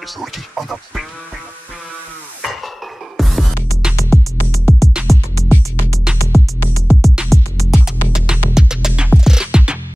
It's Ricky on the beat.